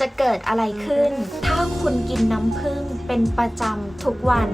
จะเกิดอะไรขึ้น ถ้าคุณกินน้ำผึ้งเป็นประจำทุกวัน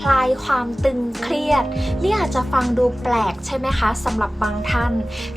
คลายความตึงเครียด นี่อาจจะฟังดูแปลกใช่ไหมคะสำหรับบางท่าน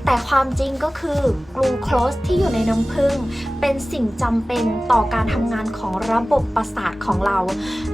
แต่ความจริงก็คือกลูโคสที่อยู่ในน้ำผึ้งเป็นสิ่งจำเป็นต่อการทำงานของระบบประสาทของเรา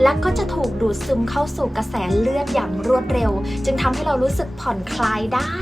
และก็จะถูกดูดซึมเข้าสู่กระแสเลือดอย่างรวดเร็ว จึงทำให้เรารู้สึกผ่อนคลายได้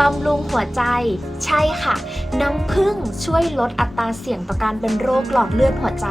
บำรุงหัวใจ ใช่ค่ะ น้ำผึ้งช่วยลดอัตราเสี่ยงต่อการเป็นโรคหลอดเลือดหัวใจ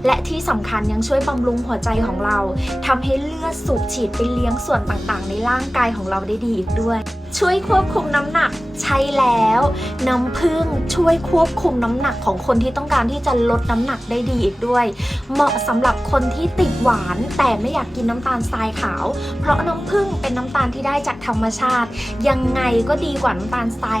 และที่สำคัญยังช่วยบำรุงหัวใจของเราทำให้เลือดสูบฉีดไปเลี้ยงส่วนต่างๆ ในร่างกายของเราได้ดีอีกด้วย ช่วยควบคุมน้ำหนักใช่แล้ว น้ำผึ้งช่วยควบคุมน้ำหนักของคนที่ต้องการที่จะลดน้ำหนักได้ดีอีกด้วย เหมาะสำหรับคนที่ติดหวานแต่ไม่อยากกินน้ำตาลทรายขาว เพราะน้ำผึ้งเป็นน้ำตาลที่ได้จากธรรมชาติ ยังไงก็ดีกว่าน้ำตาลทราย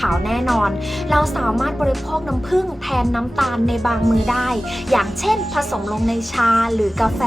ขาวแน่นอน เราสามารถบริโภคน้ำผึ้งแทนน้ำตาลในบางมือได้ อย่างเช่น ผสมลงในชาหรือกาแฟ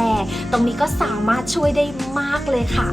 ตรงนี้ก็สามารถช่วยได้มากเลยค่ะ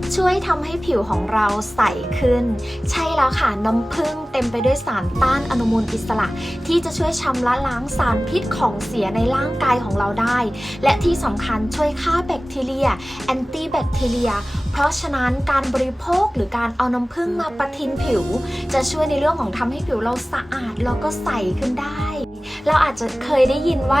ช่วยทำให้ผิวของเราใสขึ้น ใช่แล้วค่ะน้ำผึ้งเต็มไปด้วยสารต้านอนุมูลอิสระ ที่จะช่วยชำระล้างสารพิษของเสียในร่างกายของเราได้ และที่สำคัญช่วยฆ่าแบคทีเรียแอนตี้แบคทีเรีย เพราะฉะนั้นการบริโภคหรือการเอาน้ำผึ้งมาประทินผิว จะช่วยในเรื่องของทำให้ผิวเราสะอาดแล้วก็ใสขึ้นได้ เราอาจจะเคยได้ยินว่า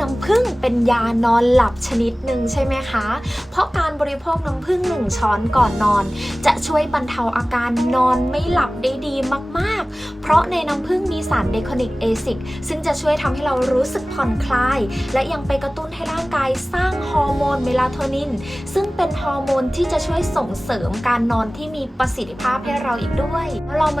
น้ำผึ้งเป็นยานอนหลับชนิดหนึ่งใช่ไหมคะ เพราะการบริโภคน้ำผึ้งหนึ่งช้อนก่อนนอน จะช่วยบรรเทาอาการนอนไม่หลับได้ดีมากๆ เพราะในน้ำผึ้งมีสารเดคอนิกเอซิกซึ่งจะช่วยทำให้เรารู้สึกผ่อนคลาย และยังไปกระตุ้นให้ร่างกายสร้างฮอร์โมนเมลาโทนิน ซึ่งเป็นฮอร์โมนที่จะช่วยส่งเสริมการนอนที่มีประสิทธิภาพให้เราอีกด้วย แล้วเราม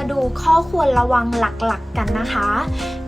าดูข้อควรระวังหลักๆกันนะคะ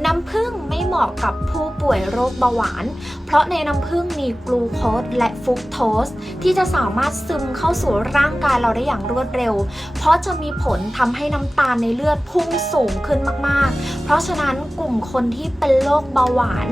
น้ำผึ้งไม่เหมาะกับผู้ป่วยโรคเบาหวาน เพราะในน้ำผึ้งมีกลูโคสและฟุกโทส ที่จะสามารถซึมเข้าสู่ร่างกายเราได้อย่างรวดเร็ว เพราะจะมีผลทำให้น้ำตาลในเลือดพุ่งสูงขึ้นมากๆ เพราะฉะนั้นกลุ่มคนที่เป็นโรคเบาหวาน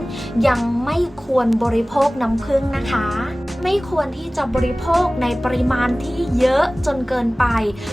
ยังไม่ควรบริโภคน้ำผึ้งนะคะ ไม่ควรที่จะบริโภคในปริมาณที่เยอะจนเกินไป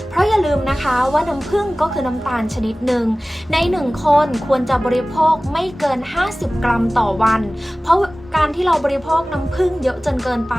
เพราะอย่าลืมนะคะว่าน้ำผึ้งก็คือน้ำตาลชนิดหนึ่ง ในหนึ่งคนควรจะบริโภคไม่เกิน 50 กรัมต่อวัน เพราะการที่เราบริโภคน้ำผึ้งเยอะจนเกินไป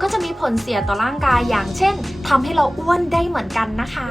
ก็จะมีผลเสียต่อร่างกายอย่างเช่นทำให้เราอ้วนได้เหมือนกันนะคะ